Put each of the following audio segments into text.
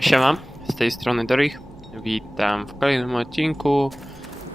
Siema, z tej strony Dorich. Witam w kolejnym odcinku.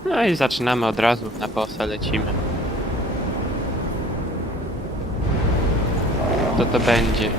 No i zaczynamy od razu, na bossa lecimy. To to będzie.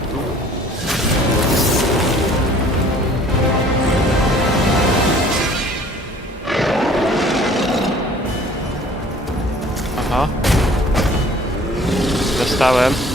Aha. Dostałem.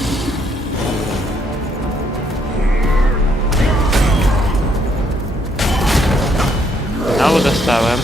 Dostałem.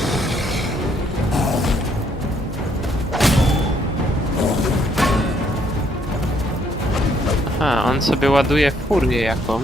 Aha, on sobie ładuje furię jakąś.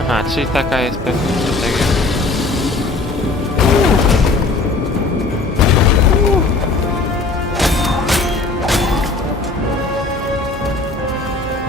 Aha, czyli taka jest pewna strategia.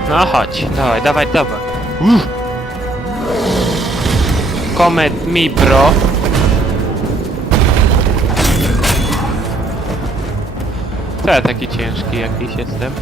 No chodź, dawaj, dawaj, dawaj. Uff. Comet mi bro. Co ja taki ciężki jakiś jestem?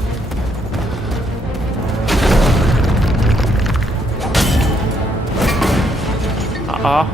O, o.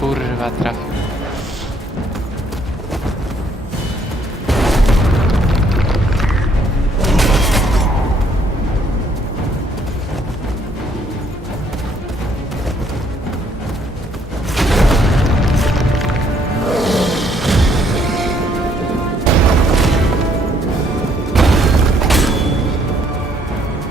Kurwa trafił.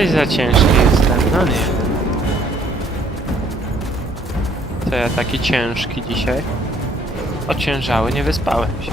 Jest za ciężki jestem, no nie. To ja taki ciężki dzisiaj. Ociężały, nie wyspałem się.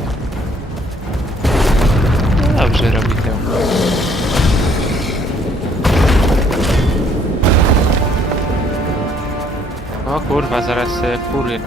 No dobrze robi to. O kurwa, zaraz furię.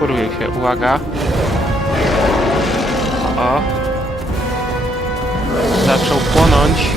Furuje się, uwaga. O. Zaczął płonąć.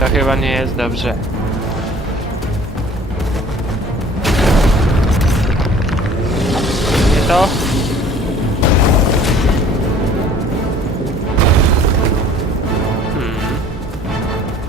To chyba nie jest dobrze.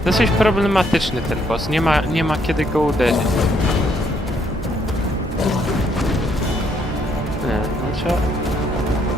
Dosyć problematyczny ten boss. Nie ma, nie ma kiedy go uderzyć. Nie, no trzeba,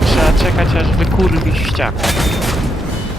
trzeba czekać aż wykurwi ścianę.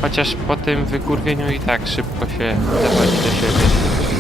Chociaż po tym wykurwieniu i tak szybko się dochodzi do siebie.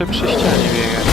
Muszę przy ścianie biegać.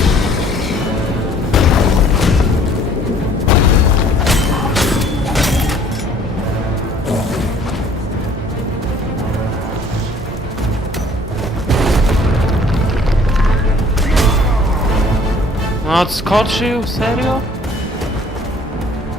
No odskoczył? Serio?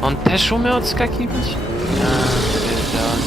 On też umie odskakiwać? A, pierdolę.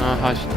No chodź.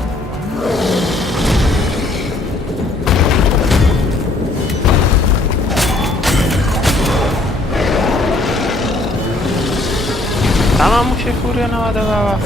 się naładowała.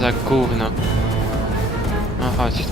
Za gówno. No chodź.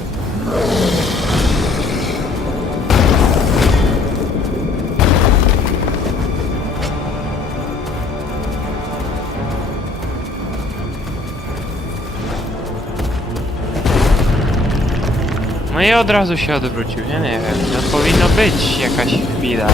No i od razu się odwrócił, nie, nie wiem. No powinno być jakaś chwila,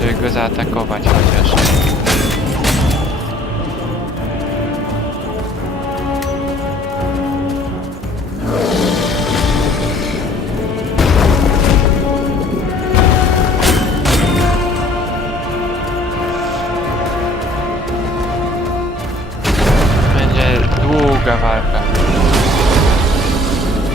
żeby go zaatakować chociaż.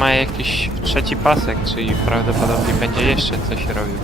Ma jakiś trzeci pasek, czyli prawdopodobnie będzie jeszcze coś robił.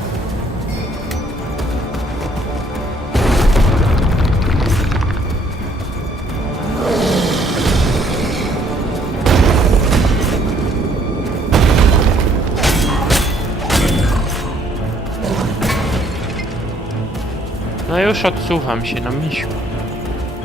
No już odsuwam się, no misiu.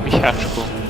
Misiaczku.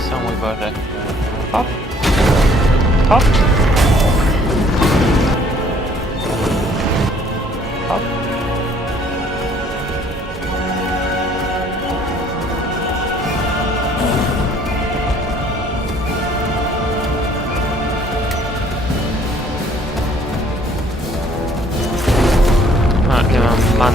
Easy on jest, o mój Boże. Hop. Hop. Hop.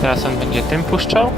Teraz on będzie tym puszczał?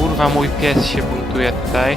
Kurwa, mój pies się buntuje tutaj.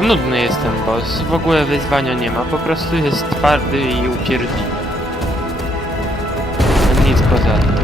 Nudny jest ten boss, w ogóle wyzwania nie ma, po prostu jest twardy i upierdliwy. Nic poza tym.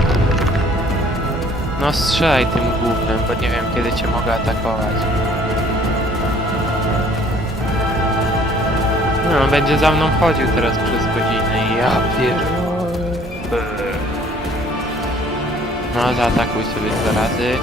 No strzelaj tym głównym, bo nie wiem kiedy cię mogę atakować. No, będzie za mną chodził teraz przez godzinę ja pierdolę. No, zaatakuj sobie dwa razy.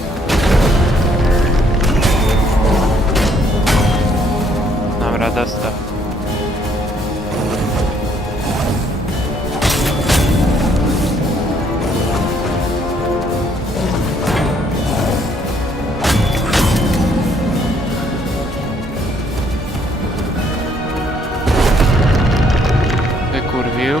Wykurwił.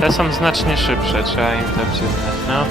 Te są znacznie szybsze, trzeba im to przyznać, no.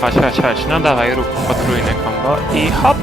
Chodź, chodź, chodź, no dawaj, rób potrójne combo i hop!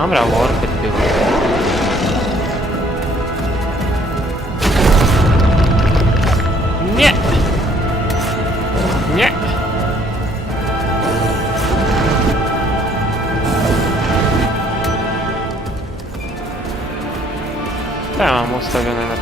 Dobra, it był.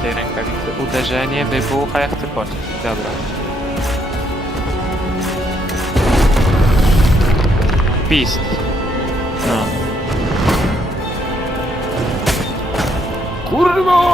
tej rękawicy. Uderzenie, wybuch, a ja chcę pocisk. Dobra. Pist. No. Kurwa!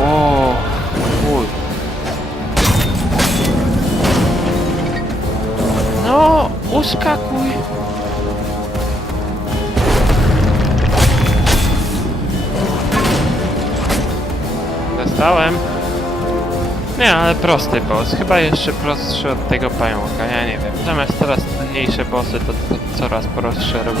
Prosty boss. Chyba jeszcze prostszy od tego pająka, ja nie wiem. Zamiast coraz trudniejsze bossy, to, to coraz prostsze robią.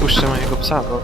Wypuszczę mojego psa, bo...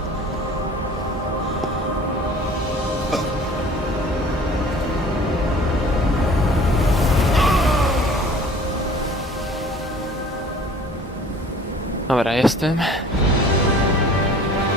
Dobra, jestem.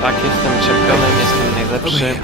Tak, jestem czempionem, jestem najlepszy.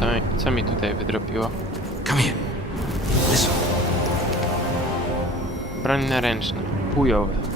Co mi, co mi tutaj wydropiło? Come here. Listen. Broń naręczna. Chujowe.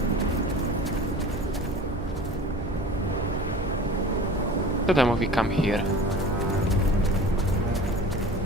Kto tam mówi come here?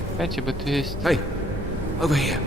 Słuchajcie, bo tu jest... Hey, over here.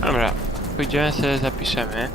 Dobra, pójdziemy sobie, zapiszemy.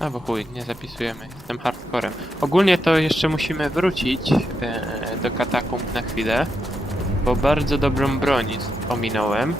A bo chuj, nie zapisujemy, jestem hardcorem. Ogólnie to jeszcze musimy wrócić e, do katakumb na chwilę, bo bardzo dobrą broń ominąłem.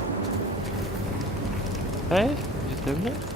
Ej, jest dobrze?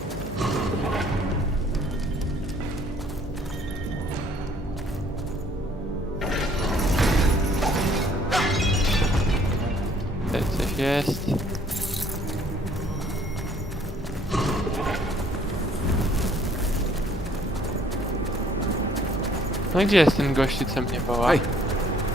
Gdzie jest ten gościu, co mnie woła? Hey,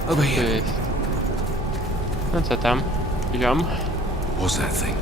over Tu here. jest. No co tam? Ziom? What's that thing?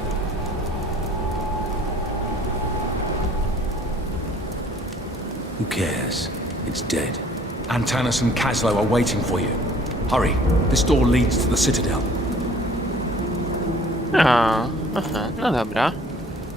Who cares? It's dead. Antanas and Caslo are waiting for you. Hurry. This door leads to the Citadel. A, aha, no dobra.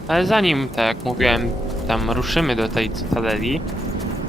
Ale zanim, tak jak mówiłem, tam ruszymy do tej cytadeli,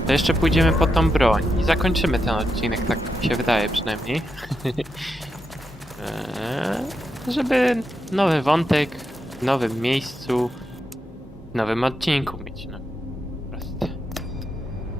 to jeszcze pójdziemy po tą broń i zakończymy ten odcinek, tak mi się wydaje przynajmniej. Eee, Żeby nowy wątek w nowym miejscu, w nowym odcinku mieć, no. Proste.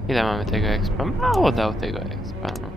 Ile mamy tego expa? Mało dał tego expa, no.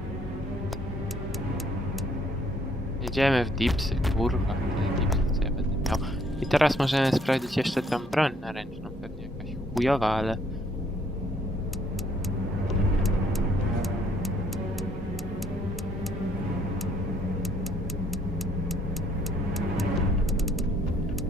Jedziemy w dipsy, kurwa, tyle dipsów co ja będę miał. I teraz możemy sprawdzić jeszcze tą broń naręczną, pewnie jakaś chujowa, ale...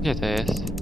Gdzie to jest?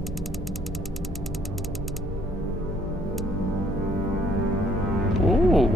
Uuu.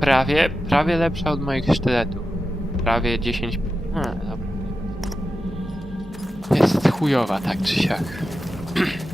Prawie, prawie lepsza od moich sztyletów. Prawie 10... A, dobra. Jest chujowa, tak czy siak.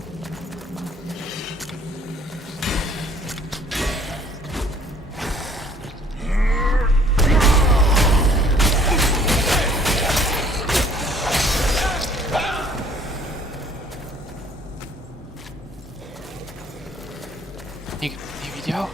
Nikt nie widział?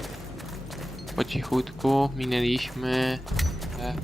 Po cichutku minęliśmy. te-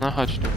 No chodź tu.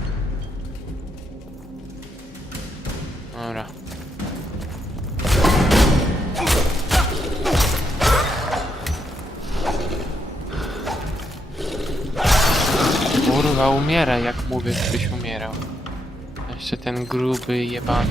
Mówię, żebyś umierał. Jeszcze ten gruby jebany.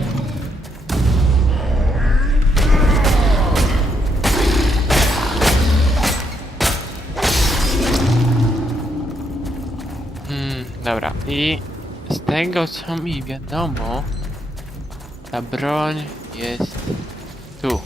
Hmm, dobra. I z tego co mi wiadomo, ta broń jest tu.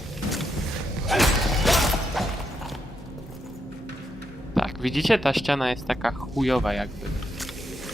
Tak, widzicie? Ta ściana jest taka chujowa jakby.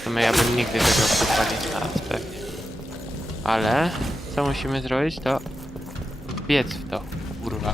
Sumie ja bym nigdy tego kurwa nie znalazł pewnie. Ale co musimy zrobić to biec w to, kurwa.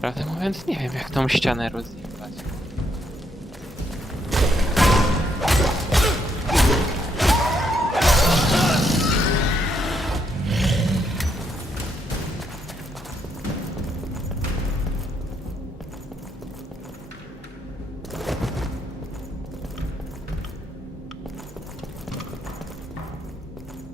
Prawdę mówiąc nie wiem jak tą ścianę rozjebać.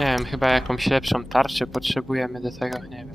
Nie wiem, chyba jakąś lepszą tarczę potrzebujemy do tego, nie wiem.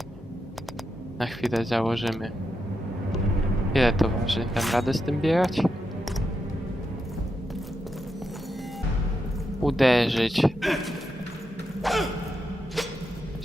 Na chwilę założymy. Ile to waży? Dam radę z tym biegać? Uderzyć.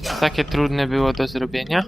Czy takie trudne było do zrobienia?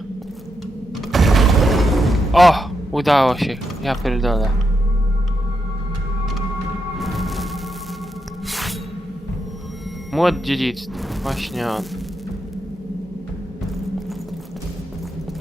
O! Udało się. Ja pierdolę. Młot dziedzictwa. Właśnie on.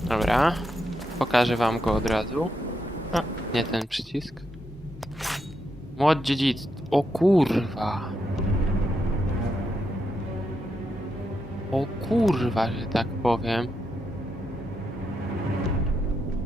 Dobra. Pokażę wam go od razu. A, nie ten przycisk. Młot dziedzictwa. O kurwa. O kurwa, że tak powiem.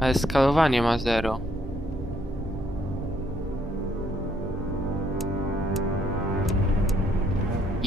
Ale skalowanie ma zero.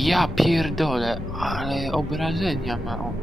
Ja pierdolę, ale obrażenia ma on.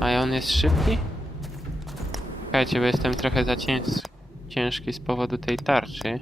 A on jest szybki? Czekajcie, bo jestem trochę za cięż ciężki z powodu tej tarczy.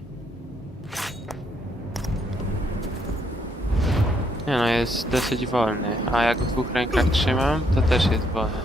Nie no, jest dosyć wolny. A jak w dwóch rękach trzymam, to też jest wolny.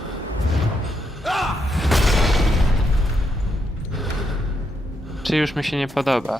Czy już mi się nie podoba?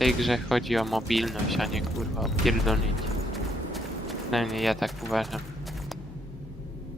Tej grze chodzi o mobilność, a nie kurwa o pierdolnięcie. Przynajmniej ja tak uważam.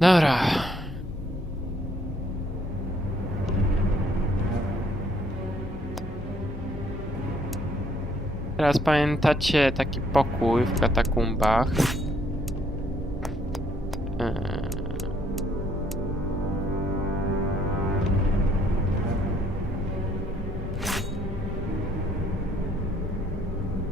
Dobra. Teraz pamiętacie taki pokój w katakumbach?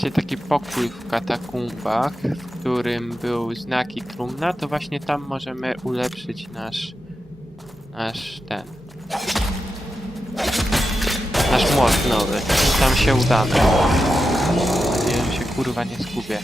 Pamiętacie taki pokój w katakumbach, w którym był znak i trumna? To właśnie tam możemy ulepszyć nasz... nasz ten... Nasz młot nowy. I tam się udamy. Że się kurwa nie skupię.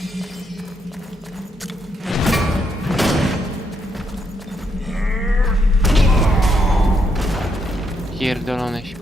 Pierdolone śmieci.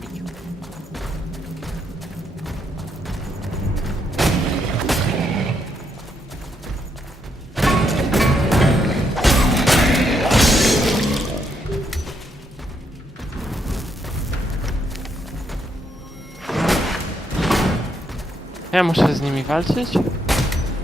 Ja muszę z nimi walczyć?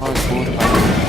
Oj kurwa.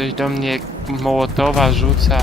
Ktoś do mnie mołotowa rzuca.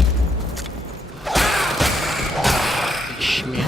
Śmiech.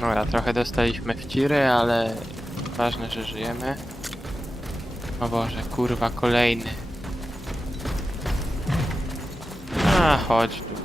Dobra, trochę dostaliśmy w ciry, ale ważne, że żyjemy. O Boże, kurwa, kolejny. A, chodź tu.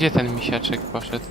Gdzie ten misiaczek poszedł?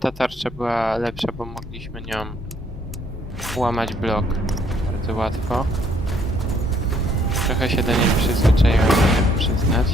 Tamta tarcza była lepsza, bo mogliśmy nią łamać blok bardzo łatwo. Trochę się do niej przyzwyczaiłem, muszę przyznać.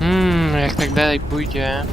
Hmm, jak tak dalej pójdzie...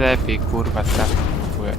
najlepiej kurwa łeb.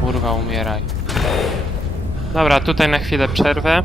Kurwa, umieraj. Dobra, tutaj na chwilę przerwę.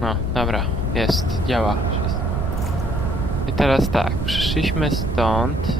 No, dobra, jest, działa. I teraz tak, przyszliśmy stąd.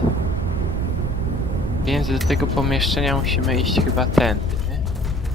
Więc do tego pomieszczenia musimy iść chyba tędy. nie?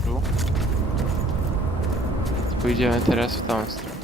Tu. Więc Pójdziemy teraz w tą stronę.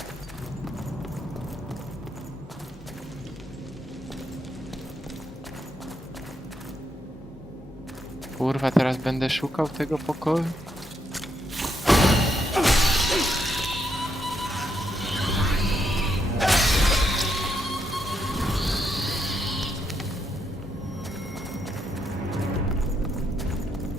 Kurwa, teraz będę szukał tego pokoju?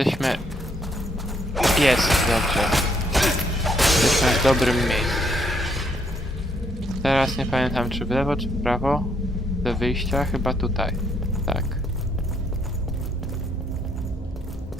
Jesteśmy... Jest, dobrze. Jesteśmy w dobrym miejscu. Teraz nie pamiętam, czy w lewo, czy w prawo. Do wyjścia, chyba tutaj. Tak.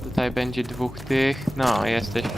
Tutaj będzie dwóch tych. No, jesteśmy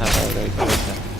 na dobrej drodze.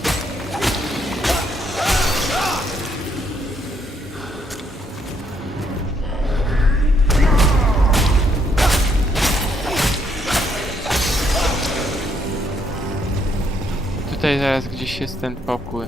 Tutaj zaraz gdzieś jest ten pokój.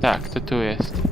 Tak, to tu jest.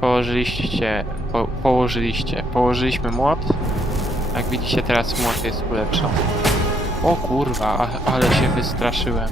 Położyliście, po, położyliście, położyliśmy młot. Jak widzicie teraz młot jest ulepszony. O kurwa, ale się wystraszyłem.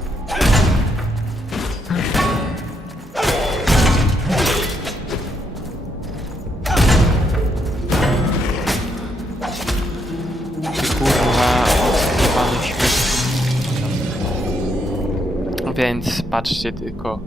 Więc patrzcie tylko.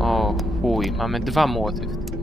O chuj, mamy dwa młoty w tym.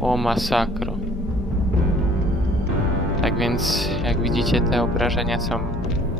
O masakro. Tak więc, jak widzicie, te obrażenia są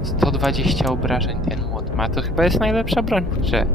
120 obrażeń ten młot ma. To chyba jest najlepsza broń w grze.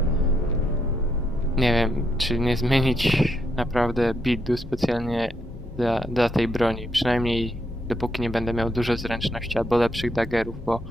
Nie wiem, czy nie zmienić naprawdę buildu specjalnie dla, dla tej broni. Przynajmniej dopóki nie będę miał dużo zręczności albo lepszych daggerów, bo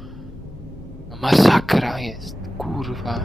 masakra jest, kurwa.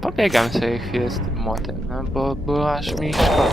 Pobiegam sobie chwilę z tym młotem, no bo było aż mi szkoda.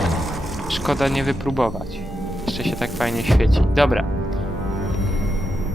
Szkoda nie wypróbować. Jeszcze się tak fajnie świeci. Dobra.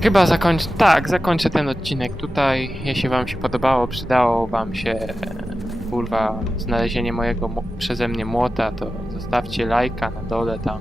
Chyba zakończę. Tak, zakończę ten odcinek tutaj. Jeśli Wam się podobało, przydało Wam się kurwa znalezienie mojego mo- przeze mnie młota, to zostawcie lajka na dole tam.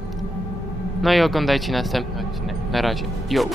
No i oglądajcie następny odcinek. Na razie. Yo!